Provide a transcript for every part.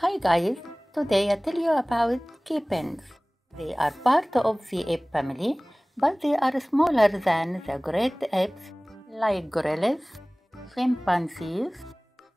Hi guys, today I tell you about gibbons. They are part of the ape family, but they are smaller than the great apes like gorillas, chimpanzees,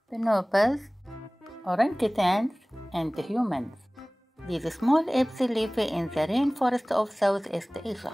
bonobos, orangutans, and humans. These small apes live in the rainforest of Southeast Asia.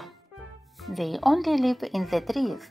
They only live in the trees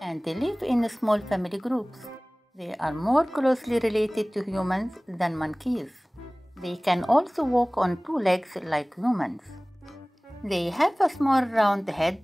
and they live in small family groups. They are more closely related to humans than monkeys. They can also walk on two legs like humans. They have a small round head,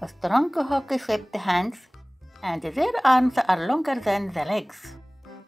a strong hook-shaped hands, and their arms are longer than the legs.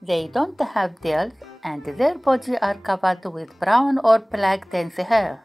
They don't have tails and their bodies are covered with brown or black dense hair.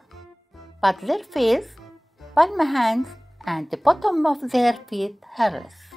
But their face, palm hands, and the bottom of their feet hairless.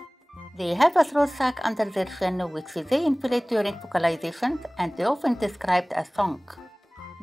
They have a throat sac under their chin which they inflate during vocalizations and they often described as song.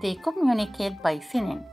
They communicate by singing.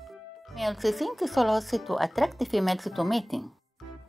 Males sing solos to attract females to mating.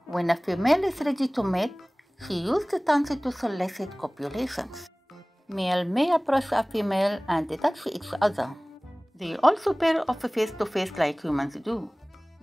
When a female is ready to mate, she uses the tongue to solicit copulations. Male may approach a female and touch each other. They also pair off face to face like humans do.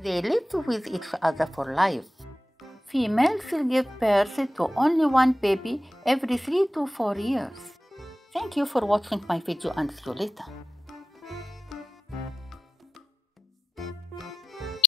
They live with each other for life. Females will give birth to only one baby every 3 to 4 years. Thank you for watching my video and see you later.